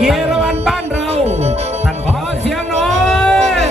เยอรมันบ้านเราท่านขอเสียงหน่อย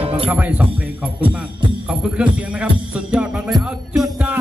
กำลังเข้าให้สองเพลงขอบคุณมาก ขอบคุณเครื่องเสียงนะครับ สุดยอดมากเลยเอาจุดจ้า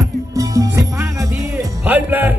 15 นาทีไทยแปลง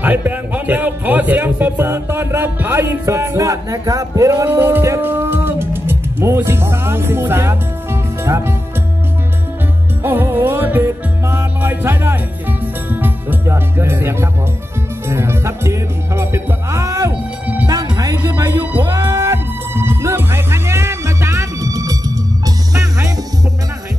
ไทยแปลงพร้อมแล้วขอเสียงปรบมือต้อนรับไทยแปลงสวันะสดีนะครับเยอรมันหมู่เจ็ดหมู่สิบสามหสิบมู่สาเจ็มดครับโอ้โหเด็ดมาลอยใช้ได้จริงสุดยอดเครื่องเสียงครับผมชัดเจนคำว่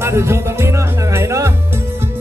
มาดูโชว์ตรงนี้เนาะนางไห้เนาะ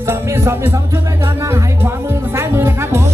สองมีสองมีสองชุดอาจารย์นั่งไห้ขวามือซ้ายมือนะครับผม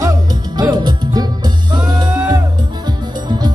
เออเออเออ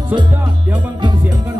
สุดยอดเดี๋ยวบังเครื่องเสียงกัน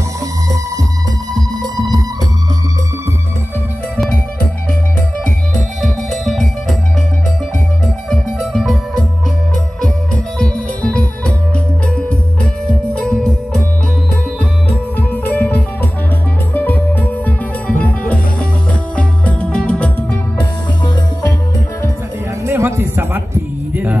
แสดงในฮอตติสวัสดีด้วยนะ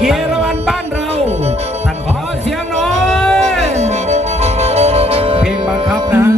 เยอรมันบ้านเราท่านขอเสียงหน่อยเพลงบังคับนะฮะ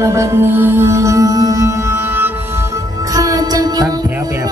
ระบัดนี้ข้าจะยอตั้งมแถวแบบ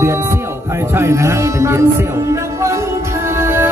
เดือนเซี่ยวครับไม่ใช่นะฮะเป็นเดือนเซี่ยวรางวัลทา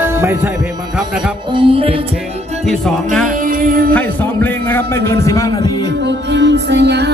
งไม่ใช่เพลงบังคับนะครับ เป็นเพลงที่สองนะฮะให้สองเพลงนะครับ ไม่เกิน15นาทีผู้เพ็ญสยาม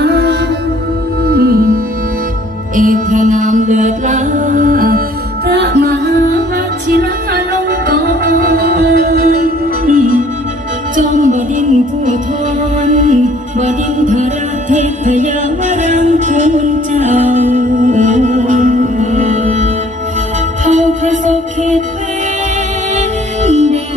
पदिन्धरा धैत्रया वरा।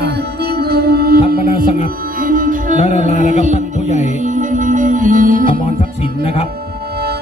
ธาธรรมนาสงัดนราลาและครับท่านผู้ใหญ่อมรทรัพย์สินนะครับ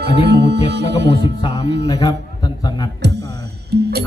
อันนี้หมู่เจ็ดแล้วก็หมู่สิบสามนะครับท่านสงัด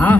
อะ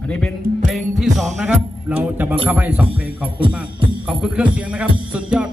อันนี้เป็นเพลงที่สองนะครับ เราจะบังคับให้สองเพลงขอบคุณมาก ขอบคุณเครื่องเสียงนะครับ สุดยอด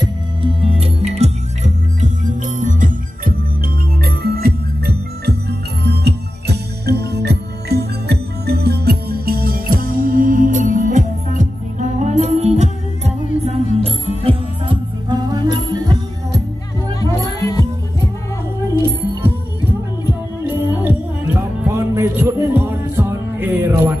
ในชุดออนซอนเอราวัน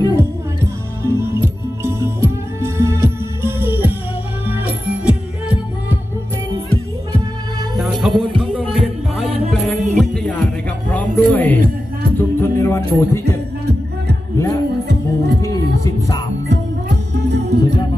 จากขบวนของโรงเรียนพายแปลงวิทยานะครับ พร้อมด้วยชุมชนเอราวันหมู่ที่เจ็ดและหมู่ที่สิบสามสุดยอด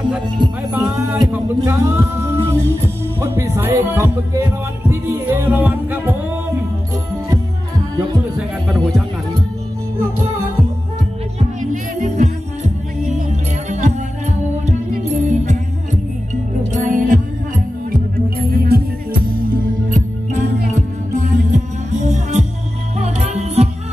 ส่จอดสักนิดบายบายขอบคุณครับคนพิสัยขอบคุณเอราวันที่นี่เอราวันครับผมยกมือใส่กันเป็นหัวจังกัน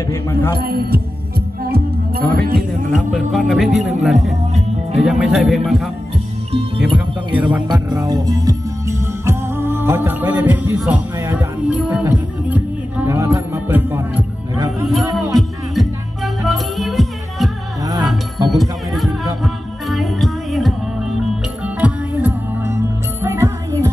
ช่เพลงมังคับกับว่าเพลงที่หนึ่งนะเปิดก้อนกับเพลงที่หนึ่งเลยแต่ยังไม่ใช่เพลงมังคับ เพลงมังคับต้องเอราวันบ้านเรา เขาจัดไว้ในเพลงที่สองไงอาจารย์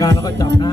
การแล้วก็จับนะ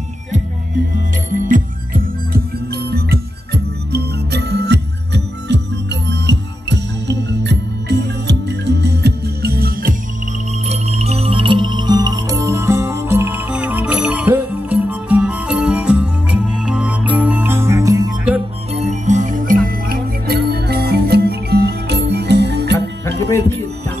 เวทีจัง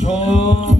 โชว์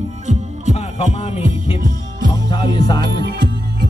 ผ้าเขามามีคลิปของชาวอีสาน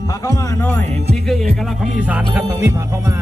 ผ้าเขามาน้อย นี่คือเอกลักษณ์ของอีสานครับตรงนี้ผ้าเขามา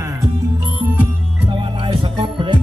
ตะวันลายสกอตเลย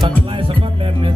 สัตว์ลายสกอตแลนด์เลย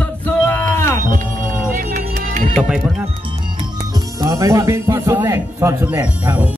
สดสวดต่อไปผลงานต่อไปเป็นเพลงฟอที่ดสุดแรกฟอดสุดแรกครับ